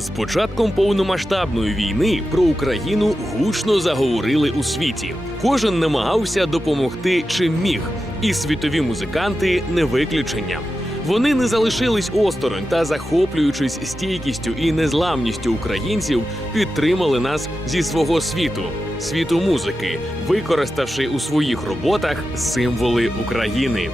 З початком повномасштабної війни про Україну гучно заговорили у світі. Кожен намагався допомогти чим міг, і світові музиканти не виключення. Вони не залишились осторонь та, захоплюючись стійкістю і незламністю українців, підтримали нас зі свого світу, світу музики, використавши у своїх роботах символи України.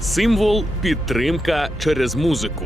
Символ підтримка через музику.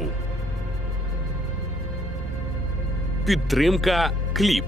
Підтримка кліп.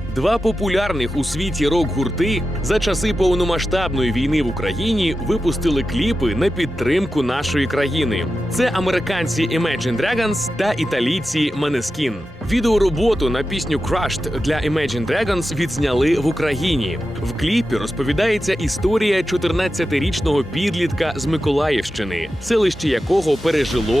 Два популярних у світі рок-гурти за часи повномасштабної війни в Україні випустили кліпи на підтримку нашої країни. Це американці Imagine Dragons та італійці Maneskin. Відеороботу на пісню Crushed для Imagine Dragons відзняли в Україні. В кліпі розповідається історія 14-річного підлітка з Миколаївщини, селище якого пережило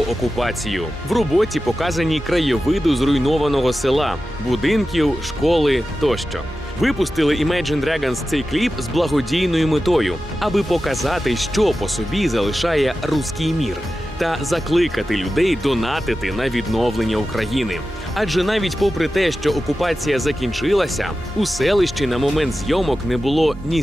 окупацію. В роботі показані краєвиду зруйнованого села, будинків, школи тощо. Випустили Imagine Dragons цей кліп з благодійною метою, аби показати, що по собі залишає руський мір, та закликати людей донатити на відновлення України. Адже навіть попри те, що окупація закінчилася, у селищі на момент зйомок не було ні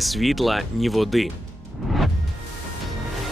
світла, ні води.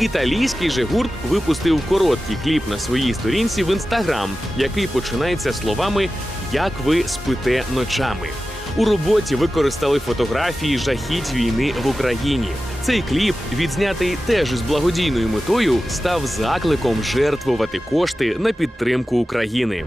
Італійський же гурт випустив короткий кліп на своїй сторінці в інстаграм, який починається словами Як ви спите ночами. У роботі використали фотографії жахіть війни в Україні. Цей кліп, відзнятий теж з благодійною метою, став закликом жертвувати кошти на підтримку України.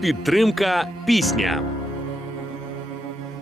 Підтримка пісня.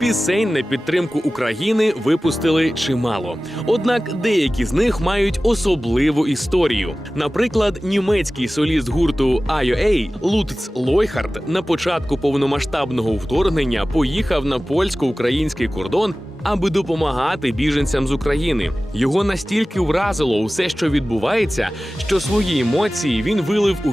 Пісень на підтримку України випустили чимало. Однак деякі з них мають особливу історію. Наприклад, німецький соліст гурту IOA Лутц Лойхард на початку повномасштабного вторгнення поїхав на польсько-український кордон. Аби допомагати біженцям з України, його настільки вразило усе, що відбувається, що свої емоції він вилив у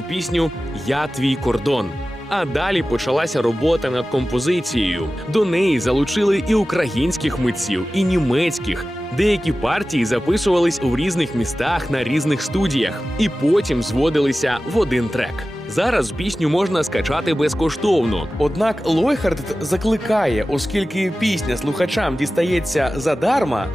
пісню Я твій кордон. А далі почалася робота над композицією. До неї залучили і українських митців, і німецьких. Деякі партії записувались у різних містах на різних студіях, і потім зводилися в один трек. Зараз пісню можна скачати безкоштовно. Однак Лойхард закликає, оскільки пісня слухачам дістається задарма,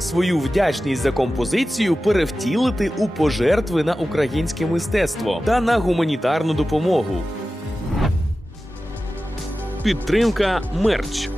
свою вдячність за композицію перевтілити у пожертви на українське мистецтво та на гуманітарну допомогу. Підтримка мерч.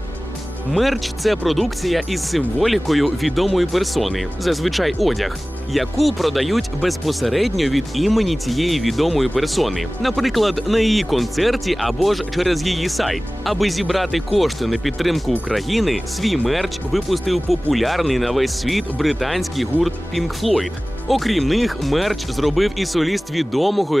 Мерч це продукція із символікою відомої персони, зазвичай одяг, яку продають безпосередньо від імені цієї відомої персони, наприклад, на її концерті або ж через її сайт. Аби зібрати кошти на підтримку України, свій мерч випустив популярний на весь світ британський гурт Pink Floyd. Окрім них, мерч зробив і соліст відомого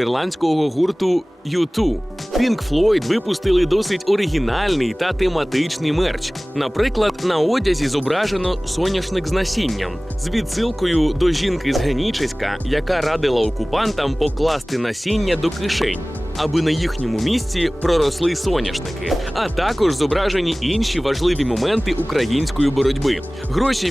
ірландського гурту U2. Pink Floyd випустили досить оригінальний та тематичний мерч. Наприклад, на одязі зображено соняшник з насінням з відсилкою до жінки з Генічеська, яка радила окупантам покласти насіння до кишень. Аби на їхньому місці проросли соняшники, а також зображені інші важливі моменти української боротьби. Гроші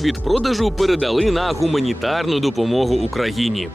від продажу передали на гуманітарну допомогу Україні.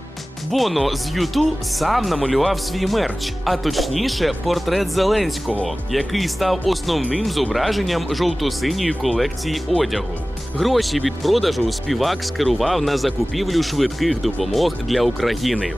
Боно з Юту сам намалював свій мерч, а точніше, портрет Зеленського, який став основним зображенням жовто-синьої колекції одягу. Гроші від продажу співак скерував на закупівлю швидких допомог для України.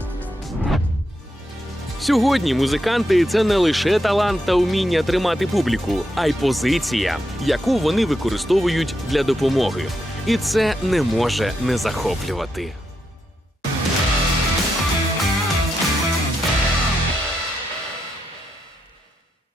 Сьогодні музиканти це не лише талант та вміння тримати публіку, а й позиція, яку вони використовують для допомоги. І це не може не захоплювати.